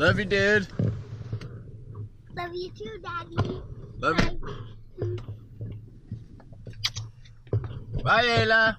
Love you, dude. Love you too, Daddy. Love you. Bye, Ayla.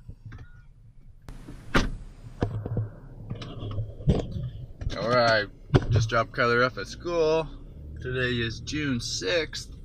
Alright, just dropped Kyler off at school. Today is June 6th.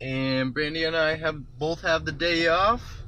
And Brandy and I have both have the day off.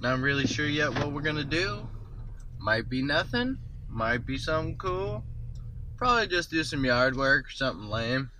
Not really sure yet what we're gonna do. Might be nothing. Might be something cool. Probably just do some yard work, or something lame.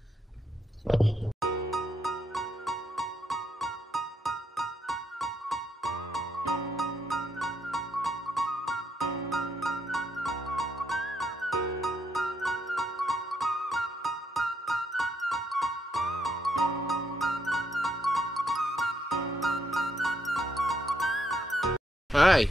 Hi.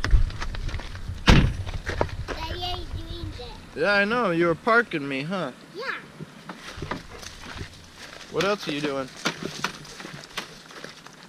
Daddy ain't doing that. Yeah, I know. You were parking me, huh? Yeah. What else are you doing?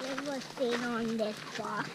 We were sitting on this box.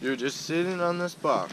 You're just sitting on this box.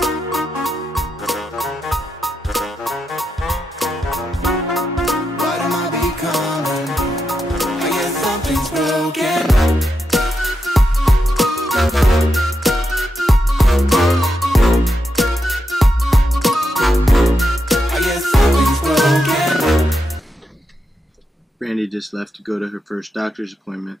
Brandy just left to go to her first doctor's appointment.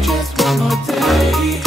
Just one more day.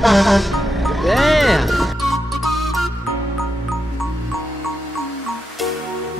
Damn!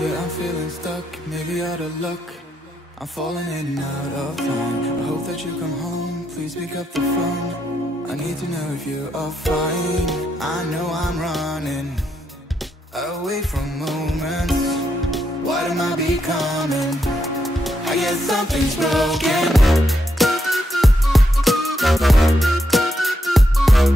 Yeah, I'm feeling stuck, maybe out of luck. I'm falling in and out of line. I hope that you come home, please pick up the phone. I need to know if you are fine. I know I'm running away from moments. What am I becoming? I guess something's broken.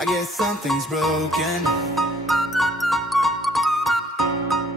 I guess something's broken.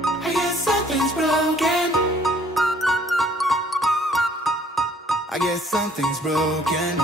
I guess something's broken. I guess something's broken.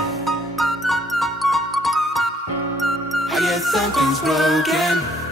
I guess something's broken.